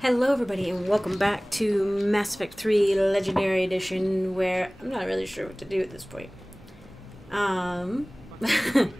Hello everybody and welcome back to Mass Effect 3 Legendary Edition where I'm not really sure what to do at this point. Um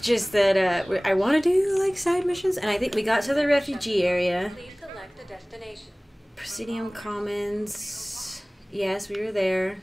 just that uh I want to do like side missions and I think we got to the refugee area. Please select a destination. Presidium Commons. Yes, we were there.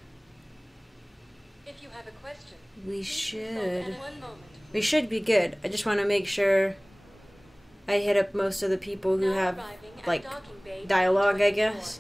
If you have a question, We should consult one moment. we should be good. I just want to make sure I hit up most of the people who Now have like dialogue, I 24. guess.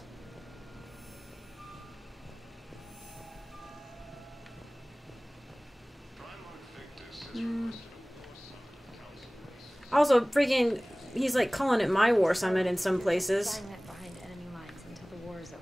Also, freaking, he's like calling it my war summit in some places. Flying that behind enemy lines until the war is over.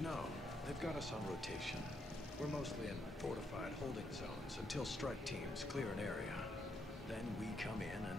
No, they've got us on rotation. We're mostly in fortified holding zones until strike teams clear an area.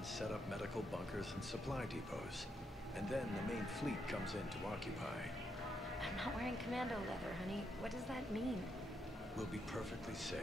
And set up medical bunkers and supply depots. And then the main fleet comes in to occupy. I'm not wearing commando leather, honey. What does that mean? We'll be perfectly safe.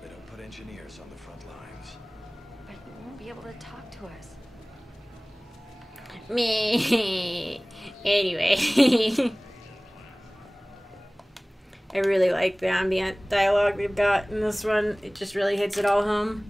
They don't put engineers on the front lines. But you won't be able to talk to us. Me. anyway. I really like the ambient dialogue they've got in this one. It just really hits it all home.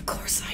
Of course I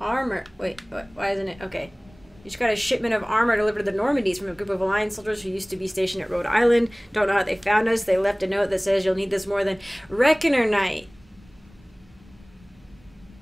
Armor. Wait, what? why isn't it? Okay. You just got a shipment of armor delivered to the Normandies from a group of Alliance soldiers who used to be stationed at Rhode Island. Don't know how they found us. They left a note that says you'll need this more than Reckoner Knight.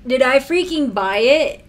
Did I freaking buy it?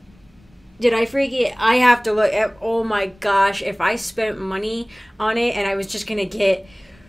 Did I freaking? I have to look at. Oh my gosh! If I spent money on it and I was just gonna get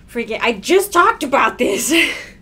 freaking, I just talked about this.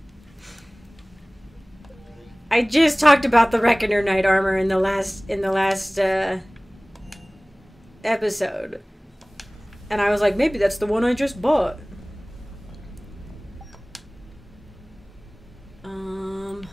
I just talked about the Reckoner Knight armor in the last in the last uh, episode, and I was like, maybe that's the one I just bought. Um.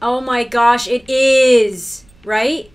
Oh my gosh, it is, right?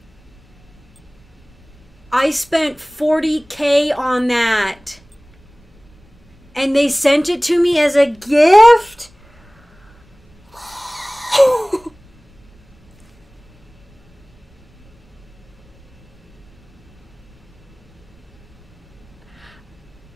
I spent 40k on that. And they sent it to me as a gift?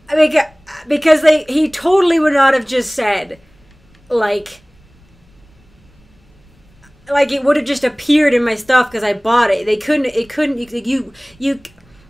I mean, because they he totally would not have just said like like it would have just appeared in my stuff because I bought it. They couldn't. It couldn't. You, you you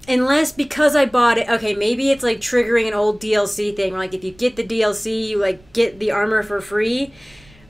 unless because I bought it. Okay, maybe it's like triggering an old DLC thing. Like if you get the DLC, you like get the armor for free.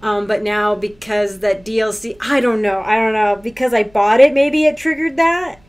Um, but now because that DLC, I don't know. I don't know because I bought it. Maybe it triggered that.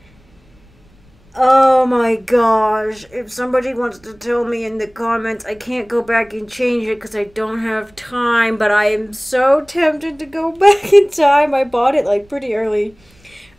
Oh my gosh. If somebody wants to tell me in the comments, I can't go back and change it because I don't have time, but I am so tempted to go back in time. I bought it like pretty early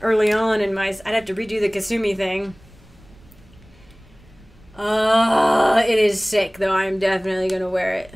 early on in my I'd have to redo the Kasumi thing. Uh, it is sick though. I'm definitely going to wear it.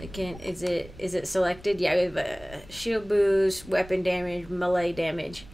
Again, is it is it selected? Yeah, we have a shield boost, weapon damage, melee damage.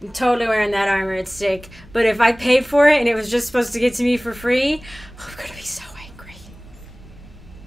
I'm totally wearing that armor. It's sick. But if I paid for it and it was just supposed to get to me for free, oh, I'm gonna be so angry.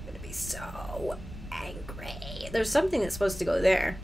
I'm gonna be so angry. There's something that's supposed to go there.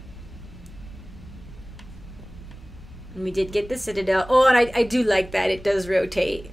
And we did get the Citadel. Oh, and I, I do like that. It does rotate.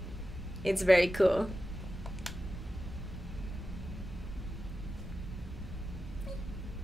It's very cool.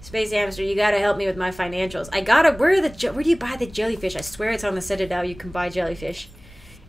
Space Hamster, you gotta help me with my financials. I gotta. Where are the? Where do you buy the jellyfish? I swear it's on the Citadel. You can buy jellyfish,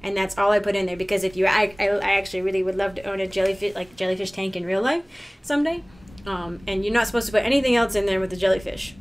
and that's all I put in there because if you, I, I, I actually really would love to own a jellyfish, like jellyfish tank in real life, someday. Um, and you're not supposed to put anything else in there with the jellyfish.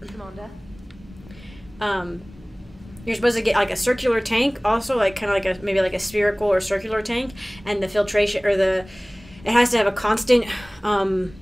Commander? Um, you're supposed to get like a circular tank, also like kind of like a maybe like a spherical or circular tank, and the filtration or the, it has to have a constant. Um,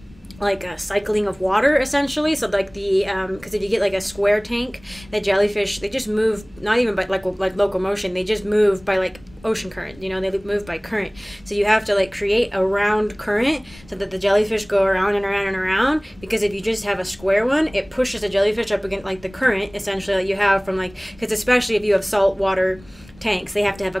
like a cycling of water essentially. So like the um, because if you get like a square tank the jellyfish they just move not even by like like locomotion they just move by like ocean current you know they move by current. So you have to like create a round current so that the jellyfish go around and around and around because if you just have a square one it pushes the jellyfish up against like the current essentially that you have from like because especially if you have salt water tanks they have to have a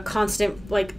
constant like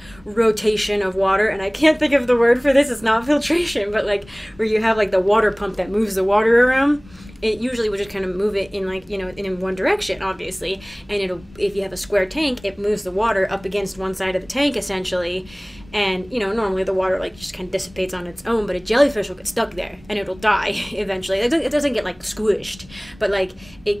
rotation of water and i can't think of the word for this it's not filtration but like where you have like the water pump that moves the water around it usually would just kind of move it in like you know in, one direction obviously. And it'll if you have a square tank it moves the water up against one side of the tank essentially. And you know normally the water like just kind of dissipates on its own but a jellyfish will get stuck there and it'll die eventually. It doesn't get like squished but like it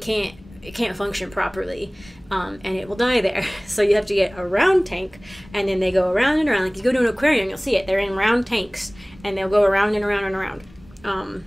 can't it can't function properly um, and it will die there. So you have to get a round tank and then they go around and around. Like you go to an aquarium you'll see it. They're in round tanks and they'll go around and around and around. Um,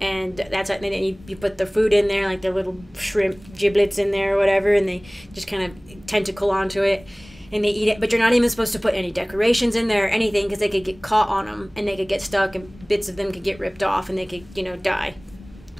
and that's and then you, you put the food in there like their little shrimp giblets in there or whatever and they just kind of tentacle onto it and they eat it. But you're not even supposed to put any decorations in there or anything because they could get caught on them and they could get stuck and bits of them could get ripped off and they could you know die.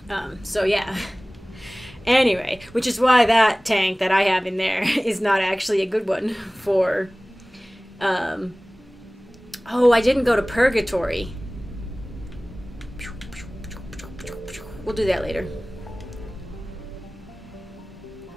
Um, so yeah anyway which is why that tank that i have in there is not actually a good one for um, oh i didn't go to purgatory we'll do that later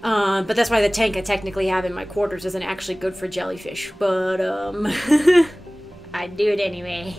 um, but that's why the tank I technically have in my quarters isn't actually good for jellyfish. But, um, I do it anyway.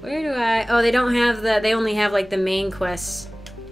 Where do I... Oh, they don't have the... They only have, like, the main quests.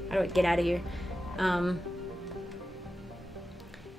How do I get out of here? Um,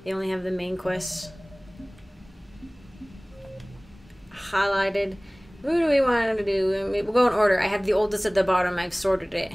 they only have the main quests. Highlighted. Who do we want to do? We'll go in order. I have the oldest at the bottom. I've sorted it.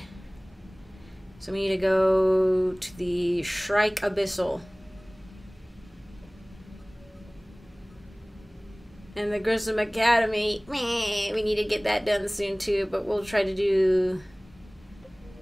So we need to go to the Shrike Abyssal. And the Grissom Academy. We need to get that done soon too, but we'll try to do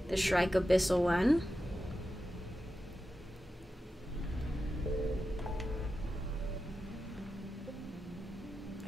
the Shrike Abyssal one.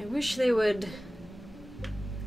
I wish they would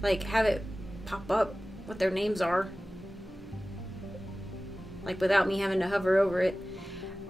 like have it pop up what their names are like without me having to hover over it.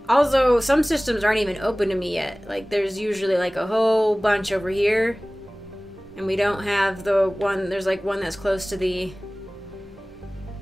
Also, some systems aren't even open to me yet. Like there's usually like a whole bunch over here. And we don't have the one there's like one that's close to the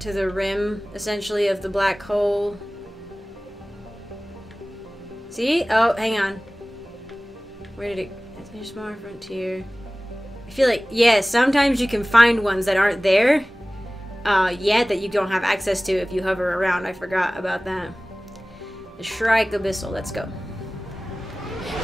to the rim essentially of the black hole. See? Oh, hang on. Where did it there's more frontier. I feel like yeah, sometimes you can find ones that aren't there uh, yet that you don't have access to if you hover around. I forgot about that. The Shrike Abyssal. Let's go.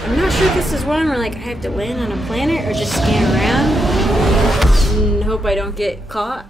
I'm not sure if this is one where like I have to land on a planet or just scan around and hope I don't get caught.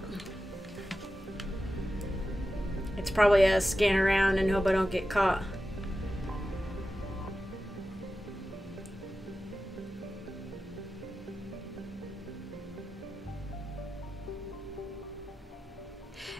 It's probably a scan around and hope I don't get caught.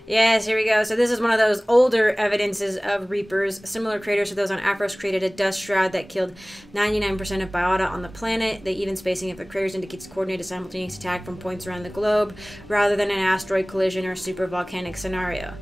Yes, here we go. So this is one of those older evidences of Reapers. Similar craters to those on Aphros created a dust shroud that killed 99% of biota on the planet. The even spacing of the craters indicates coordinated simultaneous attack from points around the globe, rather than an asteroid collision or super volcanic scenario.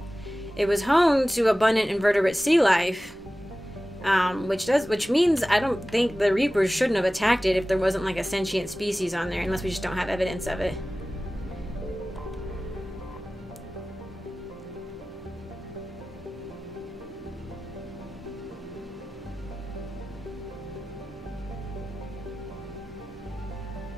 It was home to abundant invertebrate sea life, um, which does which means I don't think the Reapers shouldn't have attacked it if there wasn't like a sentient species on there, unless we just don't have evidence of it.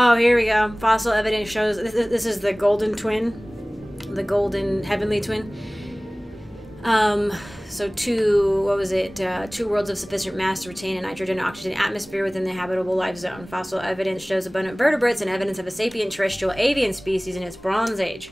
Oh, here we go. Fossil evidence shows this, this is the golden twin, the golden heavenly twin. Um, so two, what was it? Uh, two worlds of sufficient mass to retain a nitrogen and oxygen atmosphere within the habitable life zone. Fossil evidence shows abundant vertebrates and evidence of a sapient terrestrial avian species in its Bronze Age.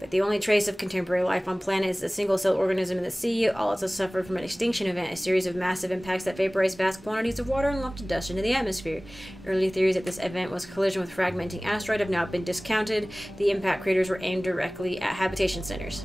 But the only trace of contemporary life on planet is a single cell organism in the sea. All has suffered from an extinction event, a series of massive impacts that vaporized vast quantities of water and lofted dust into the atmosphere. Early theories that this event was collision with fragmenting asteroid have now been discounted. The impact craters were aimed directly at habitation centers.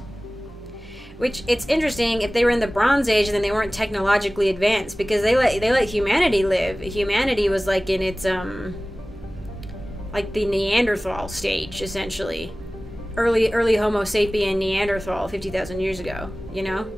Which it's interesting if they were in the Bronze Age, and then they weren't technologically advanced because they let they let humanity live. Humanity was like in its um like the Neanderthal stage essentially early early Homo sapien Neanderthal 50,000 years ago, you know?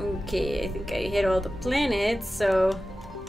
Okay, I think I hit all the planets, so...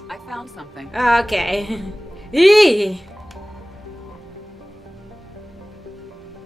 I found something. Okay. Eee!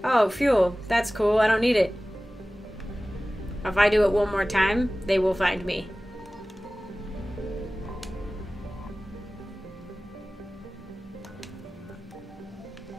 Oh, fuel. That's cool. I don't need it. If I do it one more time, they will find me.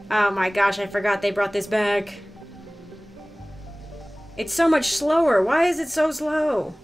Oh my gosh, I forgot they brought this back. It's so much slower. Why is it so slow?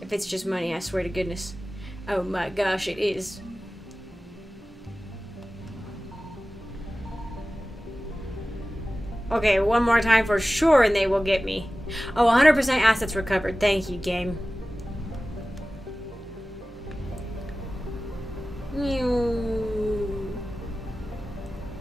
If it's just money, I swear to goodness. Oh my gosh, it is. Okay, one more time for sure and they will get me. Oh, 100% assets recovered. Thank you, game. So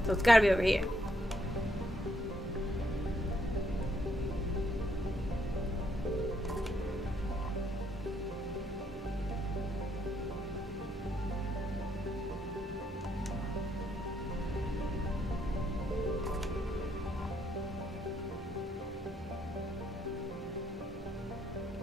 it's gotta be over here.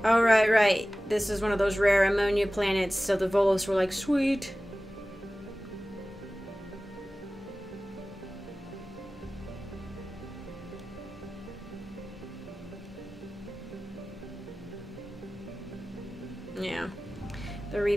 All right, right. This is one of those rare ammonia planets, so the Volus were like, sweet.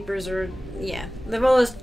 Reapers are, yeah. The Volus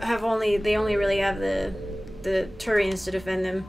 have only, they only really have the, the Turians to defend them.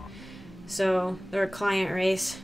So, they're a client race.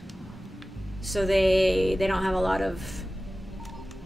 So they, they don't have a lot of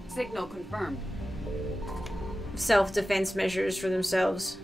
Signal confirmed. self-defense measures for themselves.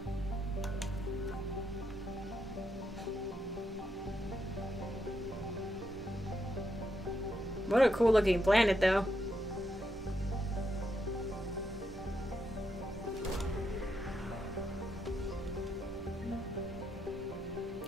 What a cool looking planet though.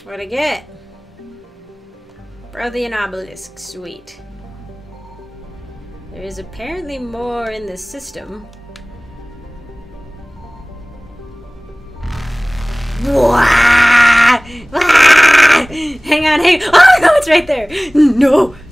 What'd I get? Brother and obelisk, sweet. There is apparently more in the system. Wah! Wah! Hang on, hang Oh no, it's right there! No!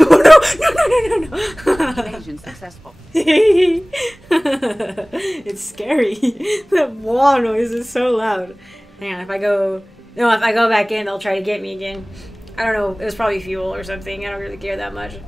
Oh no! No, no, no, no, no! Invasion successful. it's scary. that wah noise is so loud. Hang on, if I go... No, if I go back in, they'll try to get me again. I don't know. It was probably fuel or something. I don't really care that much.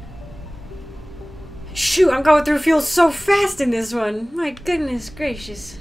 Shoot, I'm going through fuel so fast in this one. My goodness gracious.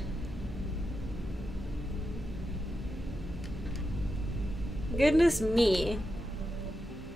Goodness me.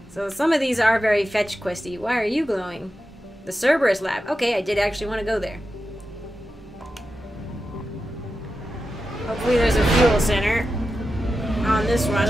So some of these are very fetch questy. Why are you glowing? The Cerberus lab. Okay, I did actually want to go there. Hopefully there's a fuel center on this one.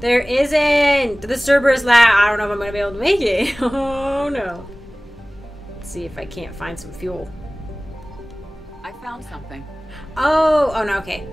There isn't! The Cerberus lab. I don't know if I'm going to be able to make it. Oh no. Let's see if I can't find some fuel. I found something. Oh, oh no, okay.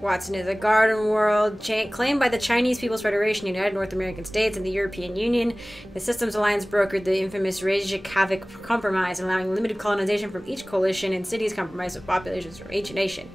Watson is a garden world claimed by the Chinese People's Federation, United North American States, and the European Union. The Systems Alliance brokered the infamous Reykjavik Compromise, allowing limited colonization from each coalition and cities comprised of populations from each nation.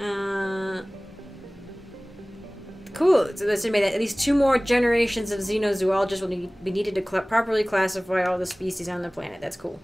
Uh, Cool. So this made that at least two more generations of xenozoologists will be needed to properly classify all the species on the planet. That's cool.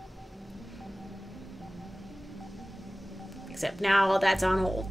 Except now that's on hold.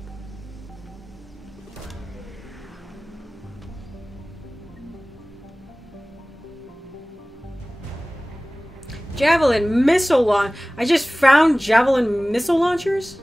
Javelin missile launch. I just found javelin missile launchers.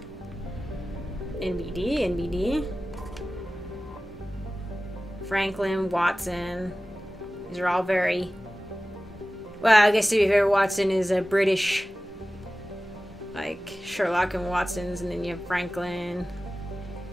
NBD, NBD. Franklin, Watson. These are all very. Well, I guess to be fair, Watson is a British. Like Sherlock and Watson's, and then you have Franklin,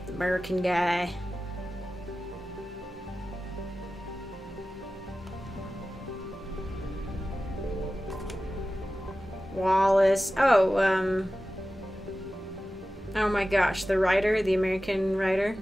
the American guy. Wallace. Oh, um. Oh my gosh, the writer, the American writer.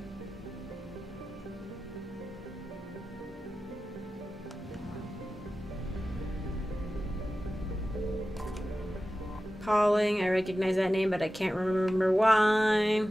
Calling. I recognize that name, but I can't remember why.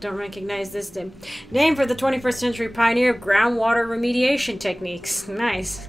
Don't recognize this name. Name for the 21st century pioneer of groundwater remediation techniques. Nice.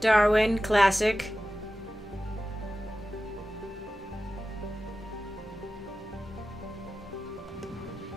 Darwin, classic.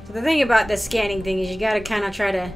So the thing about the scanning thing is you gotta kind of try to,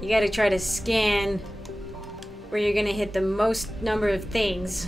you gotta try to scan where you're gonna hit the most number of things.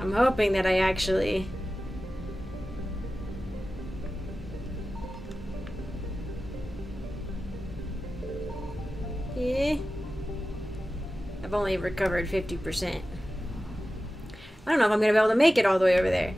I'm hoping that I actually I've only recovered 50%. I don't know if I'm going to be able to make it all the way over there.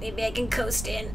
Maybe I can coast in.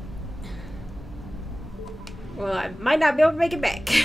Well, I might not be able to make it back.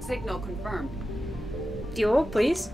Signal confirmed. Fuel, please.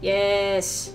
Yes.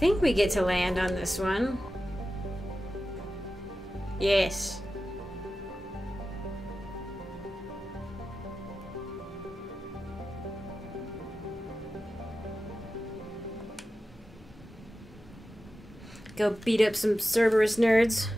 Think we get to land on this one. Yes. Go beat up some Cerberus nerds.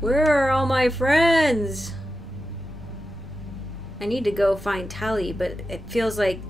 Where are all my friends? I need to go find Tali, but it feels like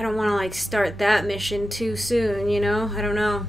I don't want to like start that mission too soon, you know? I don't know.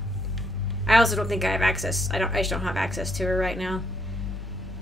I also don't think I have access. I don't I just don't have access to her right now.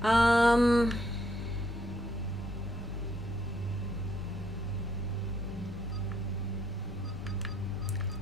Um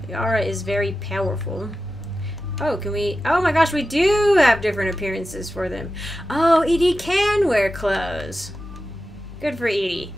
Yara is very powerful. Oh, can we... Oh my gosh, we do have different appearances for them. Oh, EDI can wear clothes. Good for EDI.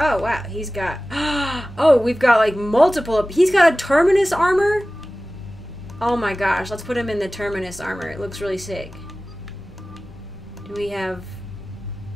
Oh, wow. He's got... Oh, we've got, like, multiple... He's got a Terminus armor? Oh my gosh. Let's put him in the Terminus armor. It looks really sick. Do we have...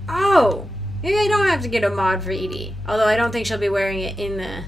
Oh! Maybe I don't have to get a mod for EDI. Although I don't think she'll be wearing it in the...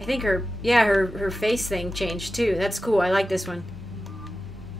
I think her... Yeah, her, her face thing changed, too. That's cool. I like this one.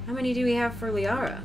How many do we have for Liara?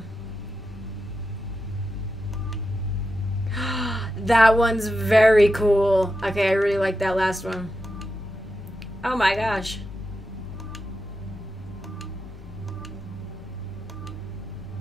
That one's very cool. Okay, I really like that last one. Oh my gosh.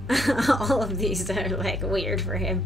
All of these are like weird for him.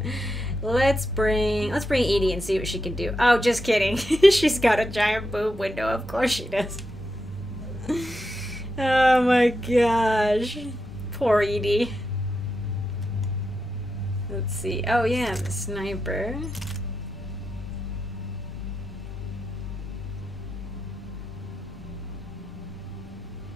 Let's bring let's bring EDI and see what she can do. Oh, just kidding. She's got a giant boob window. Of course she does. oh my gosh. Poor EDI. Let's see. Oh yeah, the sniper.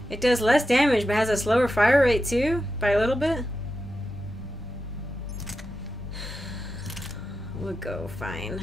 It does less damage, but has a slower fire rate too, by a little bit. We'll go fine.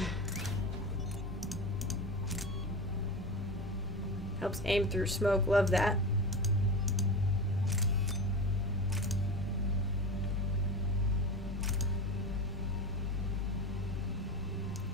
Helps aim through smoke, love that.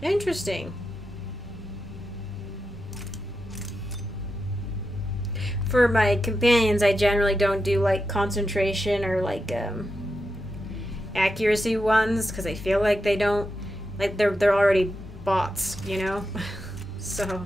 Interesting. For my companions, I generally don't do like concentration or like um, accuracy ones because I feel like they don't like they're they're already bots, you know. so,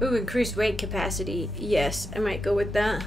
ooh, increased weight capacity. Yes, I might go with that.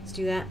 Let's do that.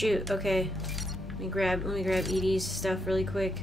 Shoot, okay. Let me grab let me grab EDI's stuff really quick.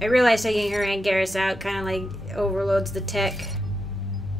I realize taking her and Garrus out kind of like overloads the tech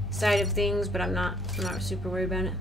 side of things, but I'm not I'm not super worried about it.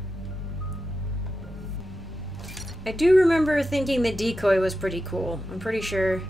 I do remember thinking the decoy was pretty cool. I'm pretty sure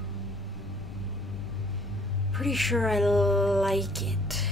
pretty sure I like it.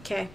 Okay.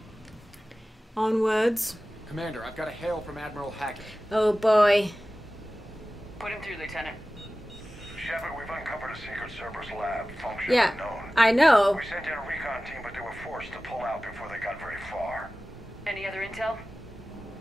Onwards. Commander, I've got a hail from Admiral Hackett. Oh boy. Put him through, Lieutenant. Shepard, we've uncovered a secret Cerberus lab, function Yeah. unknown. I know. We sent in a recon team, but they were forced to pull out before they got very far. Any other intel?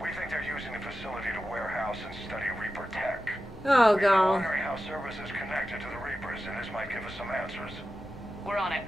We think they're using the facility to warehouse and study Reaper tech. Oh We've been god. wondering how Cerberus is connected to the Reapers, and this might give us some answers. We're on it.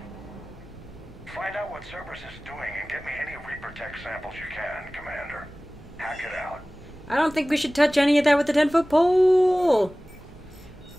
Find out what Cerberus is doing and get me any Reaper tech samples you can, Commander. Hackett out. I don't think we should touch any of that with the 10 foot pole.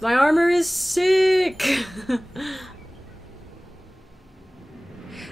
My armor is sick.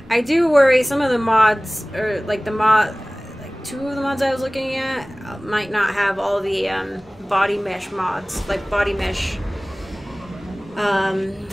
I do worry some of the mods, or like the mod, like two of the mods I was looking at, might not have all the um, body mesh mods, like body mesh um,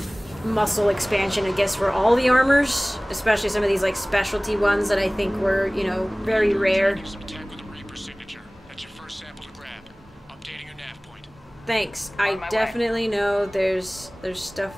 muscle expansion, I guess, for all the armors, especially some of these like specialty ones that I think were, you know, very rare. Here's some tech with a Reaper signature. That's your first sample to grab. Updating your nav point. Thanks. On my I way. definitely know there's there's stuff.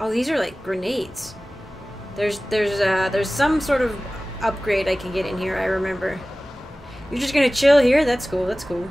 Oh, these are like grenades. There's there's uh there's some sort of upgrade I can get in here. I remember. You're just gonna chill here. That's cool. That's cool.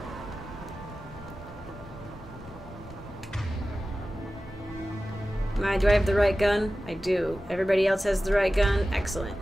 My, do I have the right gun? I do. Everybody else has the right gun. Excellent.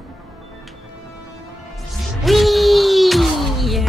Whee!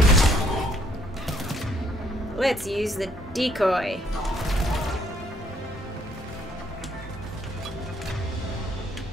Let's use the decoy.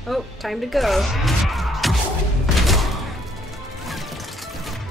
Oh, time to go.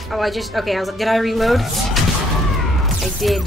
Oh, I just... Okay, I was like, did I reload? I did.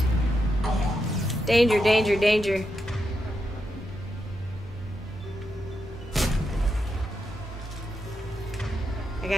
Danger, danger, danger.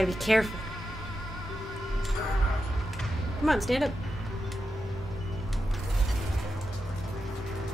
Gotta be careful. Come on, stand up.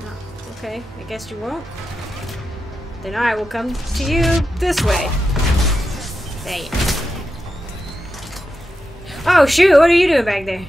No, okay, I guess you won't. Then I will come to you this way. Dang. Oh shoot, what are you doing back there?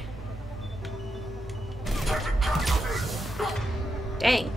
Dang.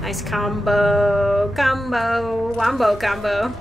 Nice combo, combo, wombo combo.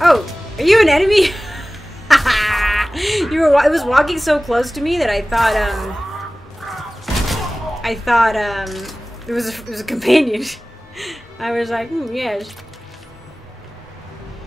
Oh, are you an enemy? you were. It was walking so close to me that I thought. Um. I thought. Um. It was. A, it was a companion. I was like, hmm, yes.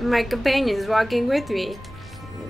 My companion's walking with me.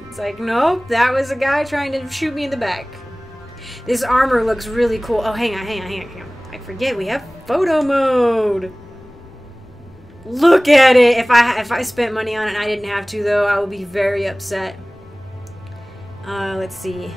It's like, nope, that was a guy trying to shoot me in the back. This armor looks really cool. Oh, hang on, hang on, hang on, hang on. I forget we have photo mode. Look at it. If I if I spent money on it and I didn't have to though, I would be very upset. Uh, let's see.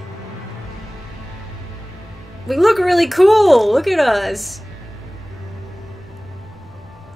We look really cool. Look at us.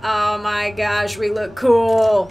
Oh my gosh, we look cool.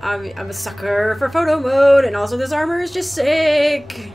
I'm, I'm a sucker for photo mode, and also this armor is just sick.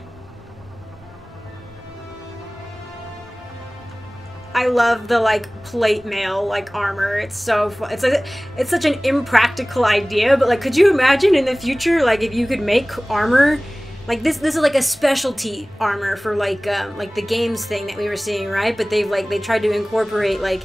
I love the like plate mail like armor. It's so fun. It's like it's such an impractical idea, but like, could you imagine in the future, like if you could make armor like this? This is like a specialty armor for like um, like the games thing that we were seeing, right? But they've like they tried to incorporate like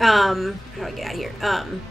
um how do I get out of here? Um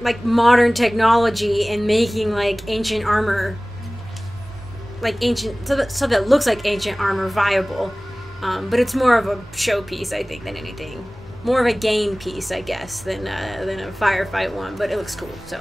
like modern technology and making like ancient armor like ancient stuff that, looks like ancient armor viable. Um, but it's more of a showpiece, I think, than anything. More of a game piece, I guess, than uh, than a firefight one. But it looks cool. So,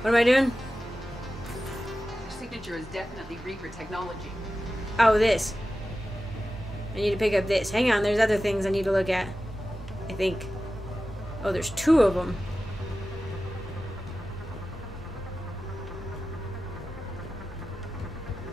what am I doing? Your signature is definitely Reaper technology. Oh, this. I need to pick up this. Hang on, there's other things I need to look at. I think. Oh, there's two of them.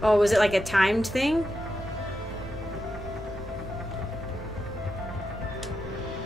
Oh, was it like a timed thing?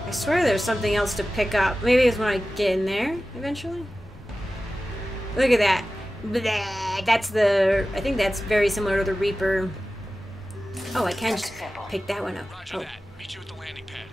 I swear there's something else to pick up. Maybe it's when I get in there eventually. Look at that. Blah. That's the. I think that's very similar to the Reaper. Oh, I can just pick that one up. Roger Oh, that. Meet you at the landing pad.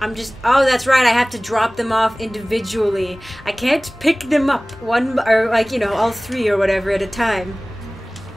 I'm just. Oh, that's right. I have to drop them off individually. I can't pick them up one or like you know all three or whatever at a time.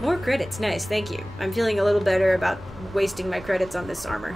More credits. Nice. Thank you. I'm feeling a little better about wasting my credits on this armor.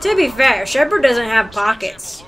To be fair, Shepard doesn't have pockets.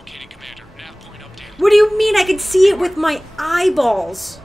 What do you mean? I can see it with my eyeballs.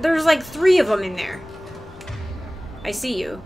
There's like three of them in there. I see you.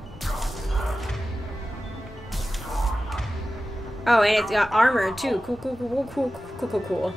Oh, and it's got armor too. Cool, cool, cool, cool, cool, cool, cool, cool.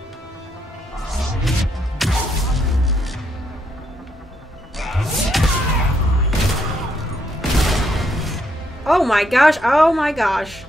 Oh my gosh, oh my gosh.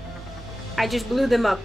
I just blew them up.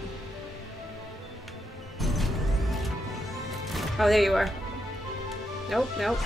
Oh, there you are. Nope, nope.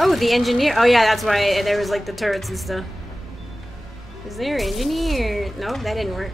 Oh, the engineer. Oh, yeah, that's why there was like the turrets and stuff. Is there engineer? Nope, that didn't work.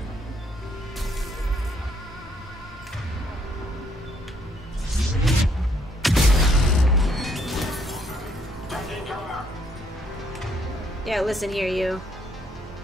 Yeah, listen here, you.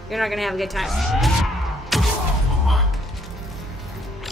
You're not gonna have a good time.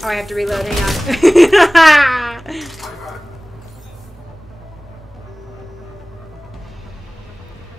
Oh, I have to reload. Hang on.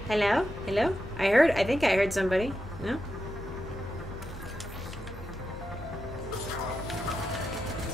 Hello? Hello? I heard, I think I heard somebody. No?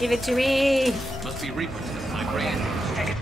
Give it to me! Must be Reaper. My.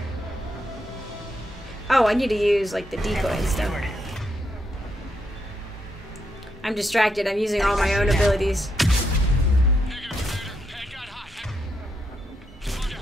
Oh, I need to use, like, the decoy and stuff. I'm distracted. I'm using all my own abilities. Negative, Commander. Pad got hot. Come on down.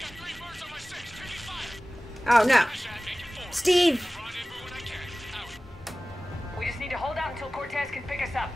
Got three birds on my six. Taking fire. Oh, no. Shot, make it forward. Steve! Rendezvous when I can. Out. We just need to hold out until Cortez can pick us up.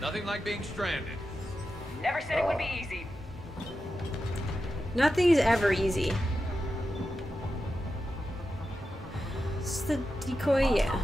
Nothing like being stranded. Never said it would be easy. Nothing's ever easy. It's the decoy, yeah.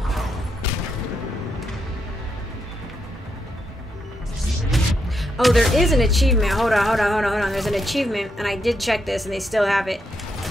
Oh, there is an achievement. Hold on, hold on, hold on, hold on. There's an achievement, and I did check this, and they still have it.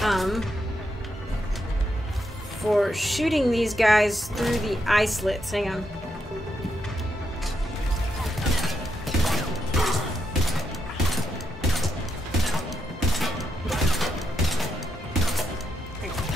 Um, for shooting these guys through the eye slits. Hang on.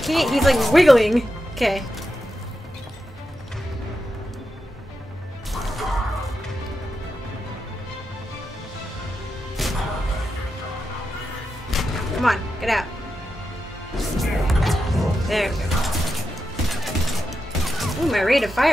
Can't, he's like wiggling. Okay.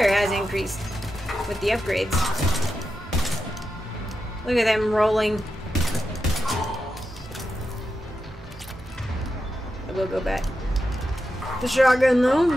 Fire has increased with the upgrades. Look at them rolling. I will go back. The shotgun though.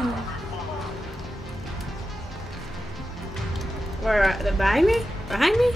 Where uh, are they behind me? Behind me?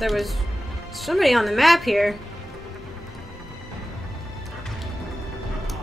There was somebody on the map here.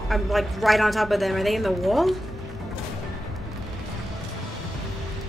I'm like right on top of them. Are they in the wall?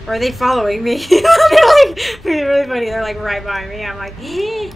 Or are they following me? They're like it's really funny. They're like right behind me. I'm like, I'm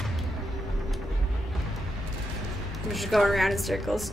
just going around in circles.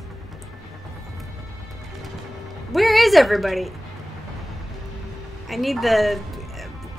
Where is everybody? I need the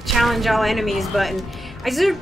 challenge all enemies button. I there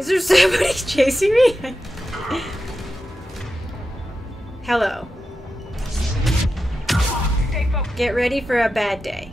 is there somebody chasing me? Hello. Get ready for a bad day.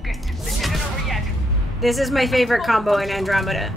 This is my favorite combo in Andromeda.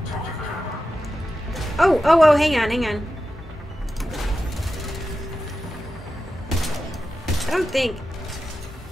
Oh, oh, oh, hang on, hang on. I don't think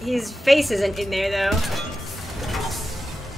his face isn't in there though.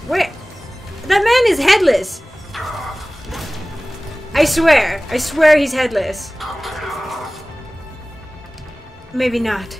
Where? That man is headless. I swear. I swear he's headless. Maybe not.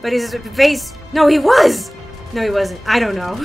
But his face... No, he was! No, he wasn't. I don't know.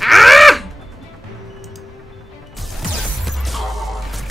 ah!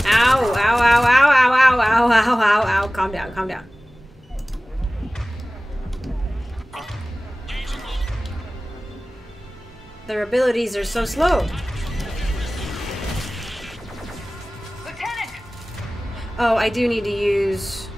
Ow, ow, ow, ow, ow, ow, ow, ow, ow, ow. Calm down, calm down. Their abilities are so slow. Oh, I do need to use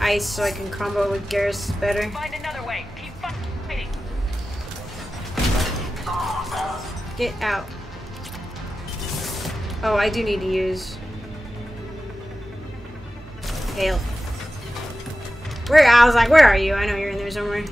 ice so I can combo with Garrus better. Find another way. Keep fighting. Get out. Oh, I do need to use hail. Where I was like, where are you? I know you're in there somewhere.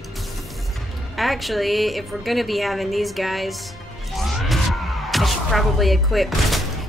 Actually, if we're gonna be having these guys, I should probably equip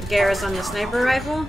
Garrus on the sniper rifle.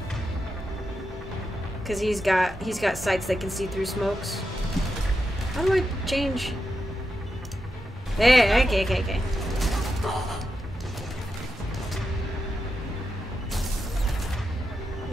Cause he's got he's got sights that can see through smokes. How do I change? There, okay, okay, okay.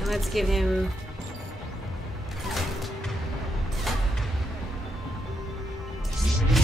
Let's give him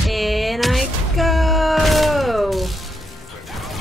In I go!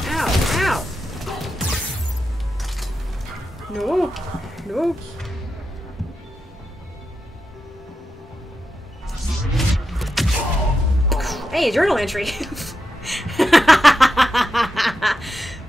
Ow, ow! No, no. Hey, journal entry!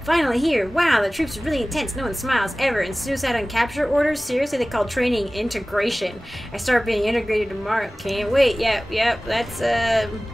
Finally here. Wow, the troops are really intense. No one smiles ever. And suicide on capture orders? Seriously, they call training integration. I start being integrated tomorrow. Can't wait. Yep, yep. That's, um...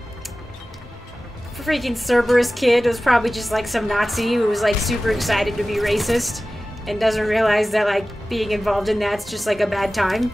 Freaking Cerberus kid was probably just like some Nazi who was like super excited to be racist and doesn't realize that like being involved in that's just like a bad time.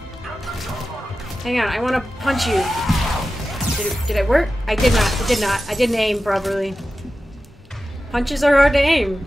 Hang on, I want to punch you. Did it, did it work? I did not. It did not. I didn't aim properly. Punches are hard to aim.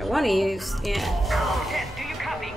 I want to use, yeah. Cortez, do you copy?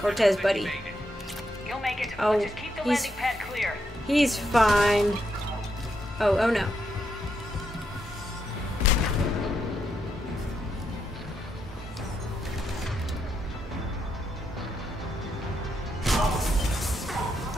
Cortez, buddy. You'll make it. Oh, just keep the he's- landing pad clear. He's fine. Oh, oh no.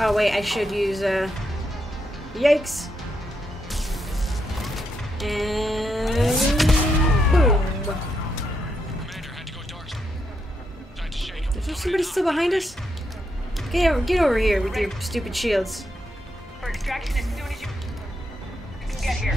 Oh wait, I should use, uh... Yikes! And... Boom! Commander had to go dark. Time to shake him. Is there somebody still behind us? Get over, get over here with your stupid shields. For extraction as soon as you can get here.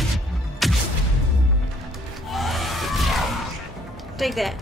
Take that.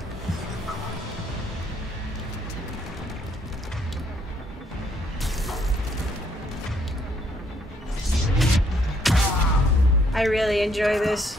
I really enjoy this.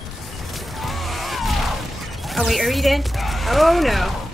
Oh wait, are you dead? Oh no.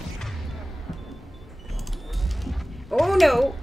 Oh no.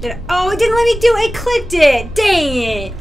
Did I, oh, it didn't let me do it. It clicked it. Dang it.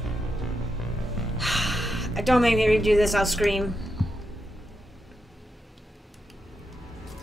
I don't make me redo this. I'll scream.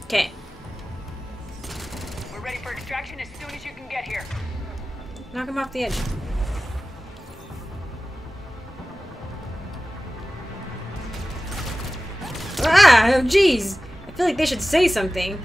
Okay. We're ready for extraction as soon as you can get here. Knock him off the edge. Ah, oh jeez. I feel like they should say something.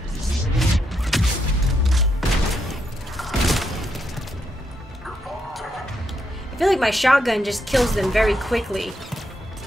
I feel like my shotgun just kills them very quickly.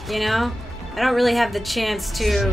You know? I don't really have the chance to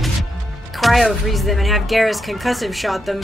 cryo freeze them and have Garrus concussive shot them.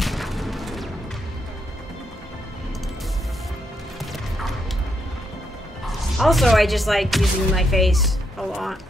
Also, I just like using my face a lot.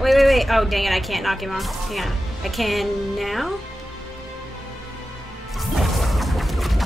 Wait, wait, wait. Oh, dang it. I can't knock him off. Hang on. I can now?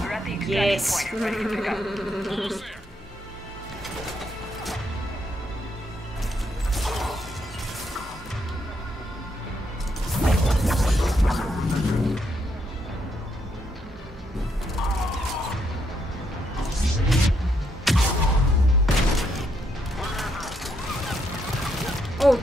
We're at the extraction Yes.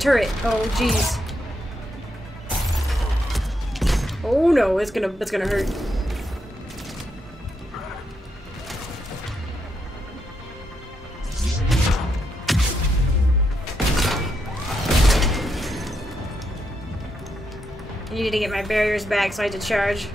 turret. Oh, jeez. Oh no, it's gonna, it's gonna hurt. I needed to get my barriers back so I had to charge.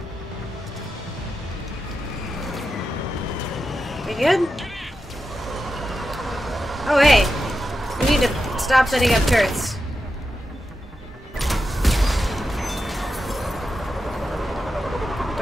We good? Oh hey, we need to stop setting up turrets.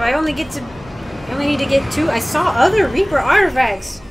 I only get to... I only need to get two? I saw other Reaper artifacts.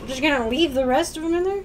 We're just gonna leave the rest of them in there?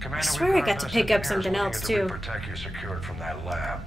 Commander, swear I got got to pick up something else, at the too. Reaper tech you secured from that lab.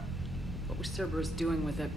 What was Cerberus doing with it?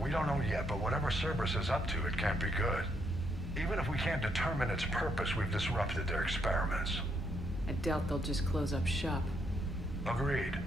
We don't know yet, but whatever Cerberus is up to, it can't be good. Even if we can't determine its purpose, we've disrupted their experiments. I doubt they'll just close up shop. Agreed.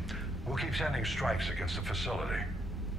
We'll keep sending strikes against the facility.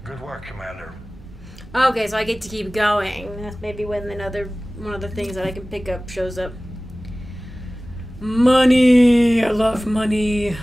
Good work, Commander. Okay, so I get to keep going. That's maybe when another one of the things that I can pick up shows up. Money. I love money.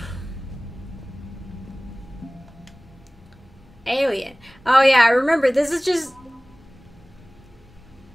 Alien. Oh yeah, I remember. This is just.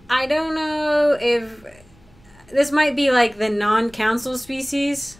I don't know if this might be like the non-council species.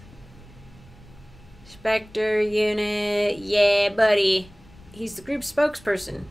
Spectre unit. Yeah, buddy. He's the group spokesperson.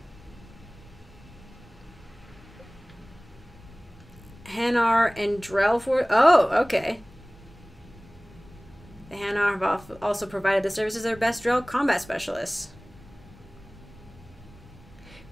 Hanar and Drell for. Oh, okay. The Hanar have also provided the services of their best Drell combat specialists.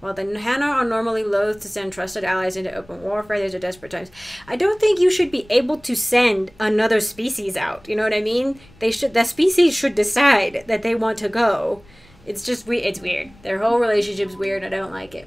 While the Hanar are normally loath to send trusted allies into open warfare, these are desperate times. I don't think you should be able to send another species out. You know what I mean? They should. That species should decide that they want to go. It's just we. It's weird. Their whole relationship's weird. I don't like it.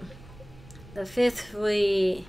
The fifth fleet.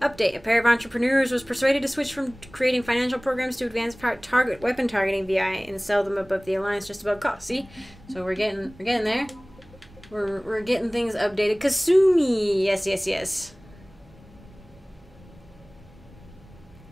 Update. A pair of entrepreneurs was persuaded to switch from creating financial programs to advanced target weapon targeting VI and sell them above the alliance just above cost. See? So we're getting we're getting there. We're we're getting things updated. Kasumi. Yes, yes, yes.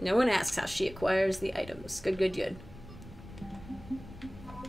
No one asks how she acquires the items. Good, good, good.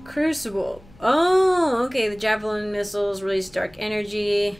Crucible. Oh, okay. The javelin missiles release dark energy.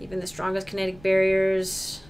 Even the strongest kinetic barriers.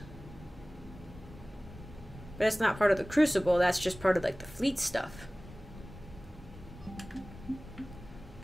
But it's not part of the crucible, that's just part of like the fleet stuff.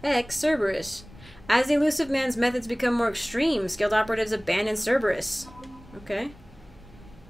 X Cerberus. As the Illusive Man's methods become more extreme, skilled operatives abandon Cerberus. Okay.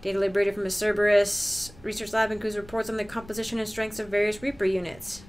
Data liberated from a Cerberus research lab includes reports on the composition and strengths of various Reaper units.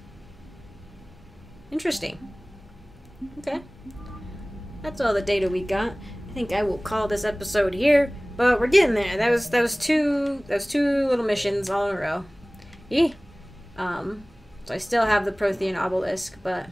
Interesting. Okay. That's all the data we got. I think I will call this episode here, but we're getting there. That was that was two that was two little missions all in a row. Yeah. Um so I still have the Prothean obelisk, but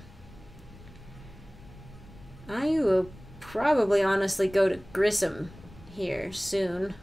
I will probably honestly go to Grissom here soon.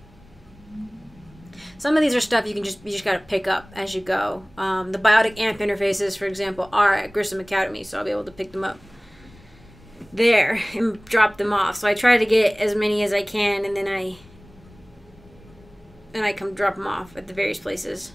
Some of these are stuff you can just you just gotta pick up as you go. Um, the biotic amp interfaces, for example, are at Grissom Academy, so I'll be able to pick them up there and drop them off. So I try to get as many as I can, and then I and I come drop them off at the various places.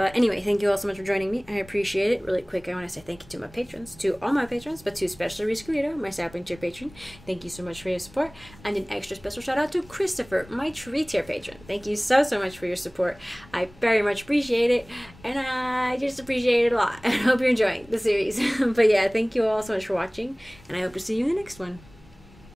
But anyway, thank you all so much for joining me. I appreciate it. Really quick, I want to say thank you to my patrons, to all my patrons, but to especially Reese Guido, my sapling tier patron. Thank you so much for your support. And an extra special shout out to Christopher, my tree tier patron. Thank you so, so much for your support. I very much appreciate it. And I just appreciate it a lot. I hope you're enjoying the series. but yeah, thank you all so much for watching. And I hope to see you in the next one.